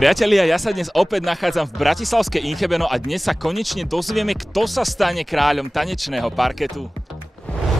Priatelia, ja sa dnes opäť nachádzam v Bratislavskej Inchebeno a dnes sa konečne dozvieme, kto sa stane kráľom tanečného parketu.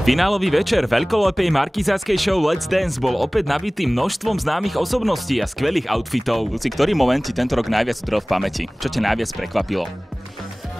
Finálový večer veľkolepej markizáckej show Let's Dance bol opäť nabitý množstvom známych osobností a skvelých outfitov. Luci, ktorý moment ti tento rok najviac udrel v pamäti? Čo ťa najviac prekvapilo?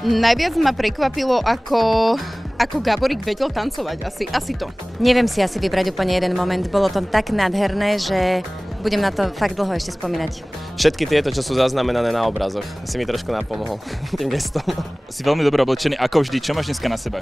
Najviac ma prekvapilo, ako, ako Gaborik vedel tancovať. Asi, asi to. Neviem si asi vybrať úplne jeden moment. Bolo to tak nádherné, že budem na to fakt dlho ešte spomínať. Všetky tieto, čo sú zaznamenané na obrazoch, si mi trošku napomohol tým gestom. Si veľmi dobre oblečený, ako vždy. Čo máš dneska na sebe?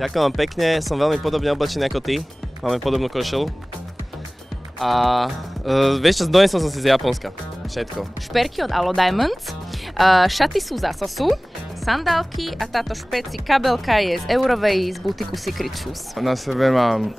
Ďakujem vám pekne, som veľmi podobne oblečený ako ty. Máme podobnú košelu. A uh, vieš čo, donesol som si z Japonska. Všetko. Šperky od Alo Diamonds, uh, šaty sú z Asosu, sandálky a táto špeci kabelka je z Eurovej z butiku Secret Shoes. Na sebe mám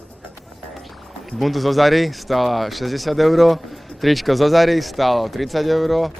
bundu zo Zary, stála 60 eur, tričko zo Zary stálo 30 eur,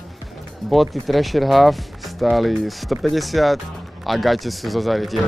boty Thrasher Half stáli 150 a gate sú zo Zary tiež.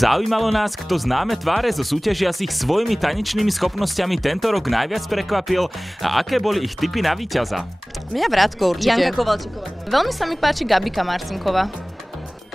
Zaujímalo nás, kto známe tváre zo súťažia si svojimi tanečnými schopnosťami tento rok najviac prekvapil a aké boli ich typy na víťaza. Mňa Vrátko určite. Janka Kovalčíková. Veľmi sa mi páči Gabika Marcinková.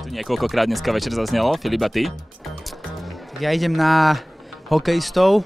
Tu niekoľkokrát dneska večer zaznelo. Filipa, ty? Tak ja idem na hokejistov.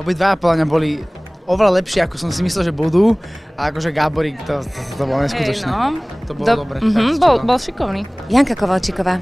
Obidva podľa mňa boli oveľa lepšie, ako som si myslel, že budú. A akože Gáborík, to, to, to, to bolo neskutočné. Hej, no. To bolo Do, dobre. mhm, čo bol, bol šikovný. Janka Kovalčíková.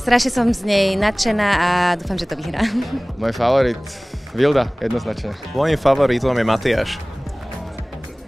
Strašne som z nej nadšená a dúfam, že to vyhrá. Môj favorit, Vilda, jednoznačne. Mojím favoritom je Matiáš.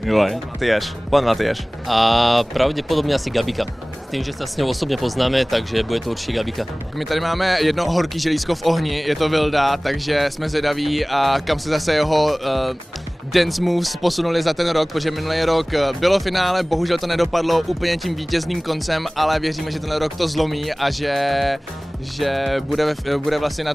Milé. Matiáš, pán Matiáš. A pravděpodobně asi Gabika. S tím, že se s ňou osobně poznáme, takže bude to určitě Gabika. My tady máme jedno horký želízko v ohni, je to Vilda, takže jsme zvědaví a kam se zase jeho uh, dance moves posunuli za ten rok, protože minulý rok eh, bylo finále, bohužel to nedopadlo úplně tím vítězným koncem, ale věříme, že ten rok to zlomí a že, že bude, bude vlastně na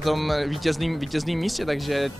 tom vítězným, vítězným místě, takže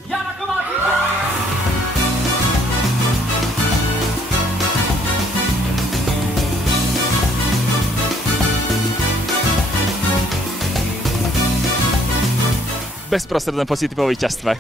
Bezprostredné pocity po víťazstve.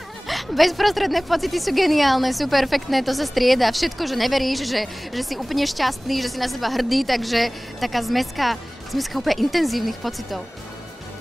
Bezprostredné pocity sú geniálne, sú perfektné, to sa strieda. Všetko, že neveríš, že, že si úplne šťastný, že si na seba hrdý, takže taká zmeska, zmeska úplne intenzívnych pocitov.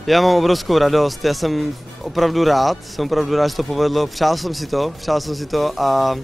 Já mám obrovskou radost, já jsem opravdu rád, jsem opravdu rád, že to povedlo, přál jsem si to, přál jsem si to a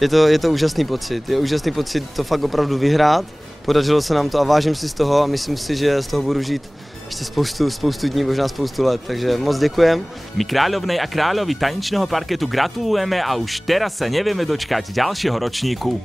je to, je to úžasný pocit, je úžasný pocit to fakt opravdu vyhrát, podařilo se nám to a vážím si z toho a myslím si, že z toho budu žít ještě spoustu, spoustu dní, možná spoustu let, takže moc děkujem. My kráľovnej a kráľovi tanečného parketu gratulujeme a už teraz sa nevieme dočkať ďalšieho ročníku.